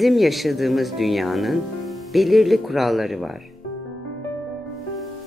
Bizim yaşadığımız dünyanın belirli kuralları var.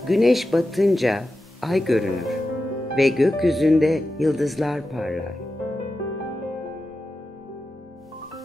Güneş batınca ay görünür ve gökyüzünde yıldızlar parlar.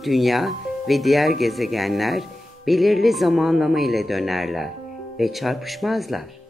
Dünya ve diğer gezegenler belirli zamanlama ile dönerler ve çarpışmazlar.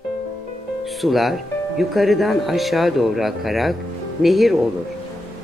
Sular yukarıdan aşağı doğru akarak nehir olur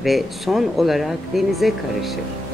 ve son olarak denize karışır.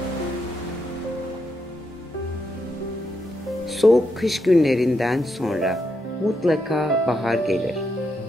Soğuk kış günlerinden sonra mutlaka bahar gelir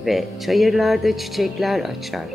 ve çayırlarda çiçekler açar.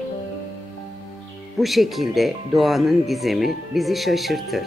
Bu şekilde doğanın gizemi bizi şaşırtır.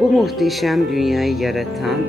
Bu muhteşem dünyayı yaratan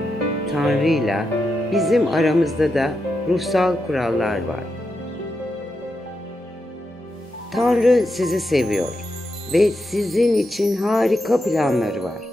Tanrı'yla bizim aramızda da ruhsal kurallar var. Tanrı sizi seviyor ve sizin için harika planları var.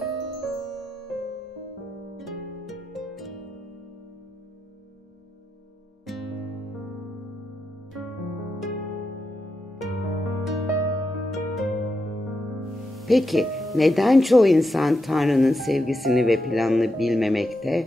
Peki neden çoğu insan Tanrı'nın sevgisini ve planını bilmemekte?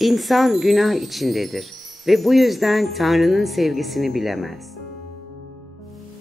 İnsan günah içindedir ve bu yüzden Tanrı'nın sevgisini bilemez.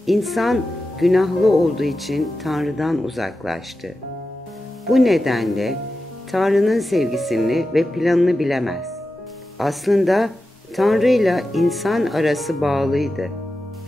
İnsan günahlı olduğu için Tanrı'dan uzaklaştı. Bu nedenle Tanrı'nın sevgisini ve planını bilemez. Aslında Tanrı ile insan arası bağlıydı.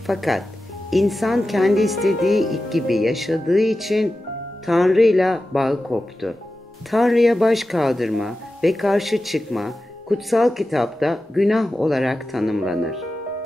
Fakat insan kendi istediği gibi yaşadığı için Tanrı ile bağı koptu. Tanrı'ya baş kaldırma ve karşı çıkma kutsal kitapta günah olarak tanımlanır.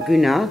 Günah,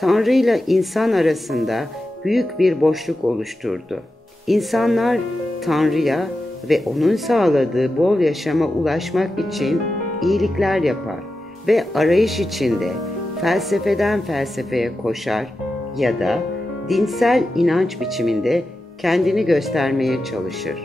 Tanrı ile insan arasında büyük bir boşluk oluşturdu. İnsanlar Tanrı'ya ve onun sağladığı bol yaşama ulaşmak için iyilikler yapar ve arayış içinde felsefeden felsefeye koşar ya da dinsel inanç biçiminde kendini göstermeye çalışır.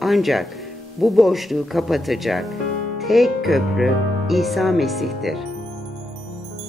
Ancak bu boşluğu kapatacak tek köprü İsa Mesih'tir.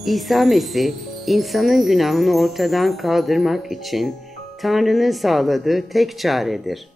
İsa Mesih insanın günahını ortadan kaldırmak için Tanrı'nın sağladığı tek çaredir.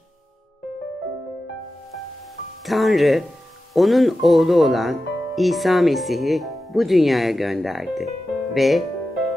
Tanrı onun oğlu olan İsa Mesih'i bu dünyaya gönderdi ve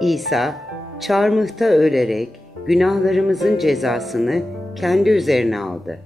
İsa çarmıhta ölerek günahlarımızın cezasını kendi üzerine aldı.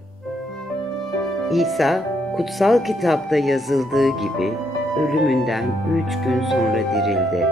İsa kutsal kitapta yazıldığı gibi ölümünden üç gün sonra dirildi.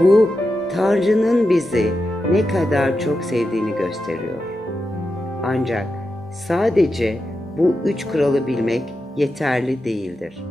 Bu Tanrı'nın bizi ne kadar çok sevdiğini gösteriyor. Ancak sadece bu üç kuralı bilmek yeterli değildir.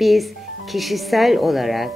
Biz kişisel olarak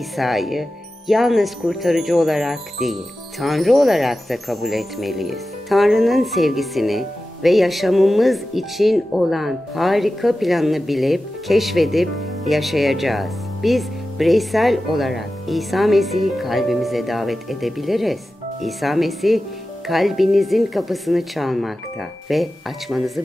İsa'yı yalnız kurtarıcı olarak değil, Tanrı olarak da kabul etmeliyiz. Tanrı'nın sevgisini ve yaşamımız için olan harika planını bilip, keşfedip yaşayacağız. Biz bireysel olarak İsa Mesih'i kalbimize davet edebiliriz. İsa Mesih kalbinizin kapısını çalmakta ve açmanızı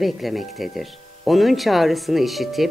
beklemektedir. Onun çağrısını işitip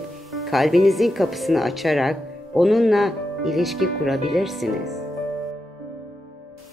kalbinizin kapısını açarak onunla ilişki kurabilirsiniz.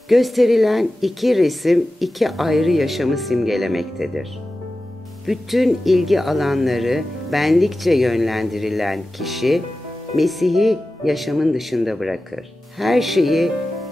Gösterilen iki resim iki ayrı yaşamı simgelemektedir. Bütün ilgi alanları benlikçe yönlendirilen kişi Mesih'i yaşamın dışında bırakır. Her şeyi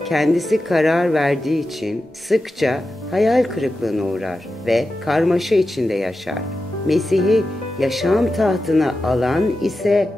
kendisi karar verdiği için sıkça hayal kırıklığına uğrar ve karmaşa içinde yaşar. Mesih'i yaşam tahtına alan ise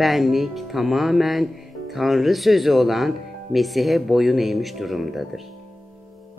benlik tamamen Tanrı sözü olan Mesih'e boyun eğmiş durumdadır.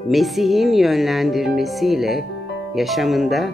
Mesih'in yönlendirmesiyle yaşamında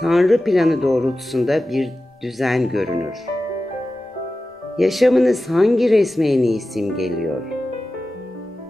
Tanrı planı doğrultusunda bir düzen görünür. Yaşamınız hangi resme en iyi simgeliyor?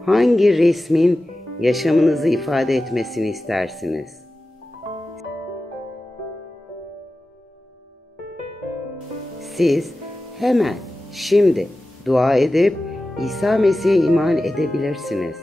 Hangi resmin yaşamınızı ifade etmesini istersiniz? Siz hemen şimdi dua edip İsa Mesih'e iman edebilirsiniz.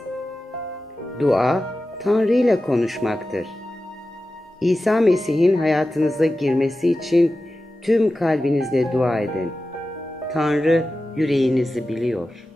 Dua Tanrı ile konuşmaktır. İsa Mesih'in hayatınıza girmesi için tüm kalbinizle dua edin. Tanrı yüreğinizi biliyor.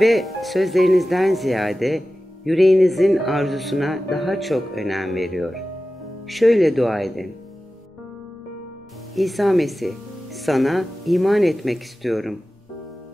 Ve sözlerinizden ziyade yüreğinizin arzusuna daha çok önem veriyor. Şöyle dua edin. İsa Mesih, sana iman etmek istiyorum.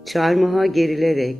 Çarmıha gerilerek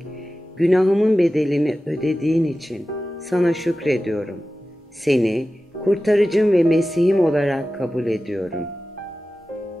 günahımın bedelini ödediğin için sana şükrediyorum. Seni kurtarıcım ve Mesihim olarak kabul ediyorum.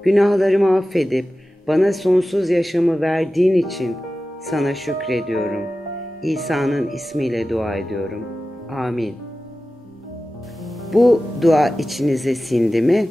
Günahlarımı affedip bana sonsuz yaşamı verdiğin için sana şükrediyorum. İsa'nın ismiyle dua ediyorum. Amin. Bu dua içinize sindi mi?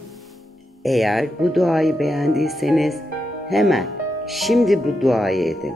Eğer bu duayı beğendiyseniz hemen şimdi bu duayı edin.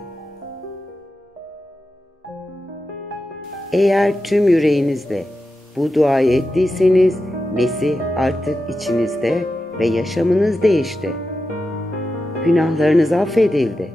Eğer tüm yüreğinizle bu duayı ettiyseniz Mesih artık içinizde ve yaşamınız değişti. Günahlarınız affedildi.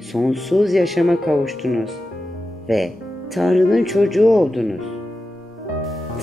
Sonsuz yaşama kavuştunuz ve Tanrı'nın çocuğu oldunuz.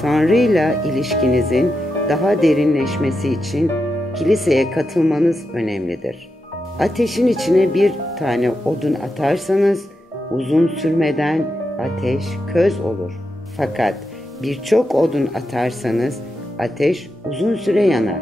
Tanrı ile ilişkinizin daha derinleşmesi için kiliseye katılmanız önemlidir. Ateşin içine bir tane odun atarsanız uzun sürmeden ateş köz olur. Fakat birçok odun atarsanız ateş uzun süre yanar.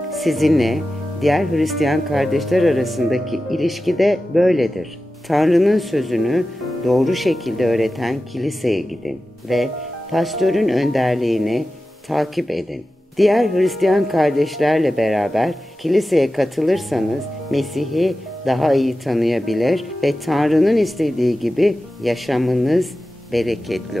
Sizinle diğer Hristiyan kardeşler arasındaki ilişki de böyledir. Tanrı'nın sözünü doğru şekilde öğreten kiliseye gidin ve pastörün önderliğini takip edin. Diğer Hristiyan kardeşlerle beraber kiliseye katılırsanız Mesih'i daha iyi tanıyabilir ve Tanrı'nın istediği gibi yaşamınız bereketli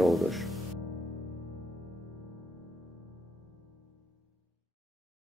olur.